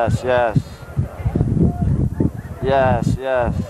Yes, yes. Yes, yes.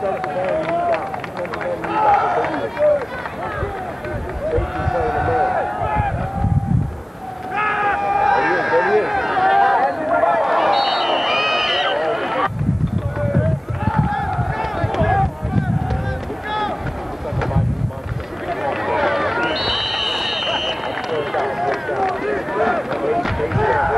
Thank you.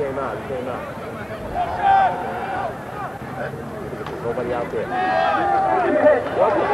came out. He came out. There's nobody out there. What the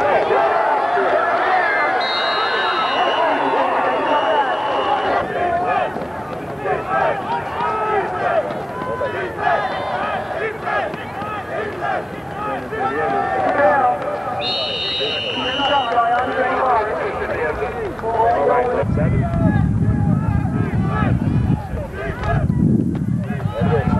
All right, seven.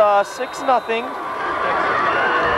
Uh, 6 nothing.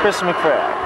Chris McFadden.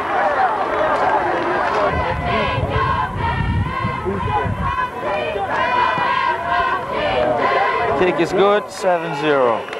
Kick is good, 7-0.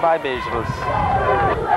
Bye, Bezos.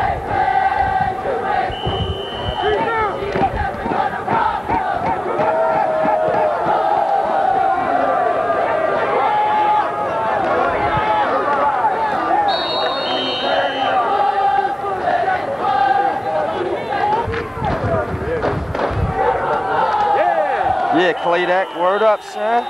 Yeah, that. word up, son.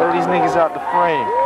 Throw these niggas out the frame.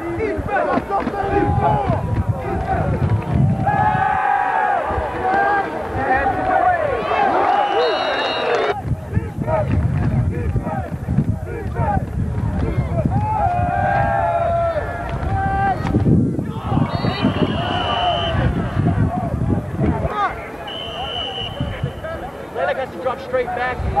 You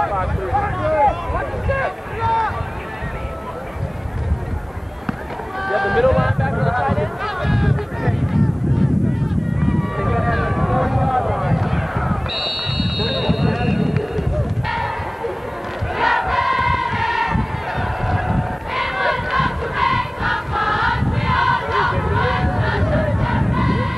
have the middle linebacker on the tight end?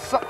さ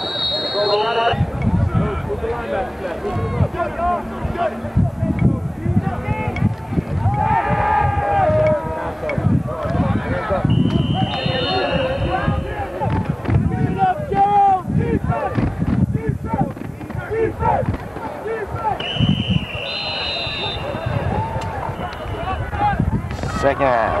second half.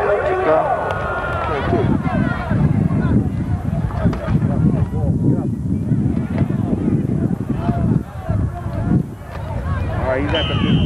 All right, he's at the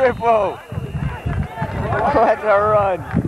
beautiful. What a run.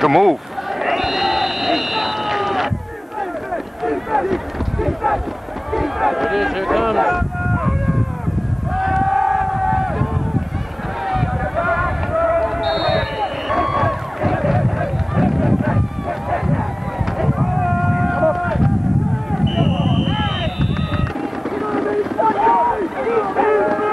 Good move. Here it is, here it comes.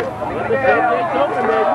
Let the floodgates open, baby.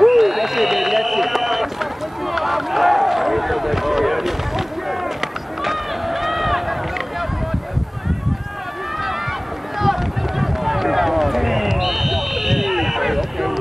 Woo, That's it, baby. That's it.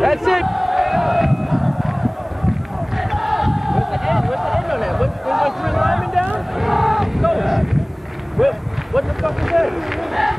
That's it. Where's the end? Where's the end on that? What, there's like three linemen down? Coach. What, what the fuck is that?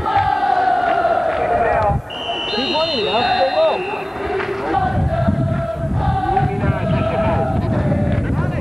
Keep running it. I'll.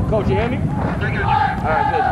Coach, you hear me? All right, good.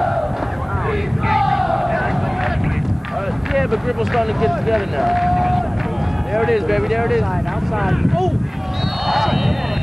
Uh, yeah, but Gripple's starting to get together now. There it is, baby. There it is. Outside, outside. Oh!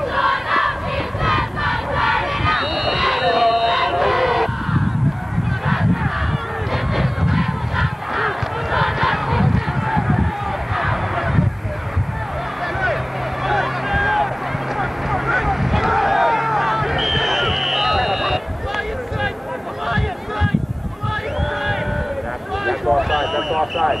Offside.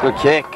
Good kick.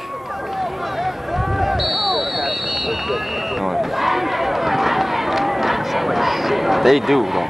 They do though.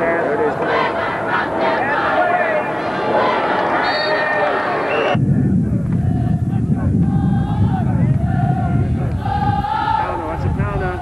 There it is. Come on. Pounder, watch it, pounder.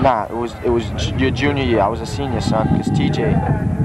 Nah, it was it was your junior year. I was a senior, son. Cause TJ.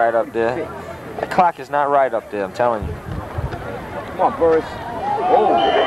Right up there. The clock is not right up there, I'm telling you. Come on, Burris. Oh.